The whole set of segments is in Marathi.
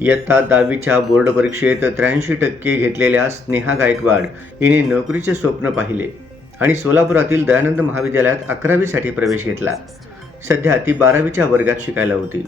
इयत्ता दहावीच्या बोर्ड परीक्षेत त्र्याऐंशी टक्के घेतलेल्या स्नेहा गायकवाड हिने नोकरीचे स्वप्न पाहिले आणि सोलापुरातील दयानंद महाविद्यालयात अकरावीसाठी प्रवेश घेतला. सध्या ती बारावीच्या वर्गात शिकायला होती.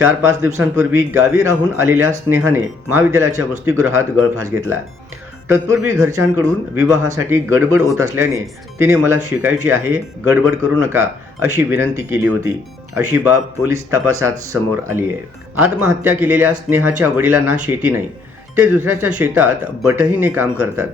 चार पाच दिवसांपूर्वी गावी राहून आलेल्या स्नेहाने महाविद्यालयाच्या वसतिगृहात गळफास घेतला. तत्पूर्वी घरच्यांकडून विवाहासाठी गडबड होत असल्याने तिने मला शिकायची आहे गडबड करू नका अशी विनंती केली होती. अशी बाब पोलीस तपासात समोर आली आहे. आत्महत्या केलेल्या स्नेहाच्या वडिलांना शेती नाही ते दुसऱ्याच्या शेतात बटहीने काम करतात.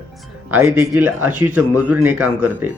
आई देखील अशीच मजुरीने काम करते.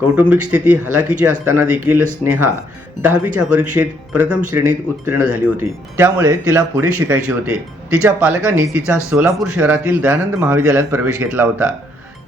कौटुंबिक स्थिती हलाखीची असताना देखील स्नेहा दहावीच्या परीक्षेत प्रथम श्रेणीत उत्तीर्ण झाली होती. त्यामुळे तिला पुढे शिकायचे होते. तिच्या पालकांनी तिचा सोलापूर शहरातील दयानंद महाविद्यालयात प्रवेश घेतला होता.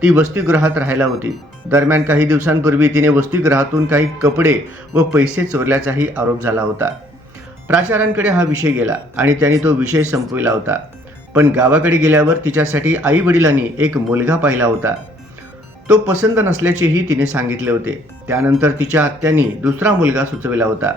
ती वसतिगृहात राहायला होती. दरम्यान काही दिवसांपूर्वी तिने वसतिगृहातून काही कपडे व पैसे चोरल्याचाही आरोप झाला होता. प्राचार्यांकडे हा विषय गेला आणि त्यांनी तो विषय संपविला होता. पण गावाकडे गेल्यावर तिच्यासाठी आई वडिलांनी एक मुलगा पाहिला होता. तो पसंत नसल्याचेही तिने सांगितले होते. त्यानंतर तिच्या आत्यांनी दुसरा मुलगा सुचविला होता.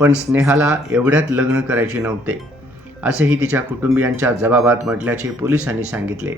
पण स्नेहाला एवढ्यात लग्न करायचे नव्हते. असेही तिच्या कुटुंबियांच्या जबाबात म्हटल्याचे पोलिसांनी सांगितले.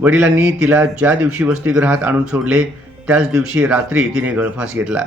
वडिलांनी तिला ज्या दिवशी वसतिगृहात आणून सोडले त्याच दिवशी रात्री तिने गळफास घेतला.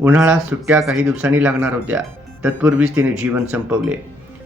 उन्हाळा सुट्ट्या काही दिवसांनी लागणार होत्या. तत्पूर्वीच तिने जीवन संपवले.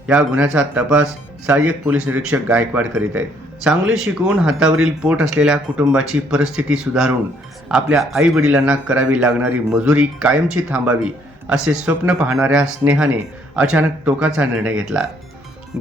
या गुन्ह्याचा तपास सहाय्यक पोलीस निरीक्षक गायकवाड करीत आहेत. चांगले शिकवून हातावरील पोट असलेल्या कुटुंबाची परिस्थिती सुधारून आपल्या आई वडिलांना करावी लागणारी मजुरी कायमची थांबावी असे स्वप्न पाहणाऱ्या स्नेहाने अचानक टोकाचा निर्णय घेतला.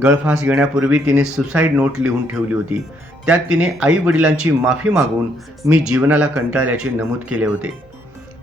गळफास घेण्यापूर्वी तिने सुसाईड नोट लिहून ठेवली होती. त्यात तिने आई वडिलांची माफी मागून मी जीवनाला कंटाळल्याचे नमूद केले होते.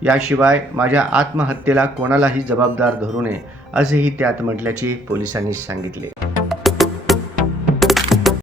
याशिवाय माझ्या आत्महत्येला कोणालाही जबाबदार धरू नये असेही त्यात म्हटल्याचे पोलिसांनी सांगितले.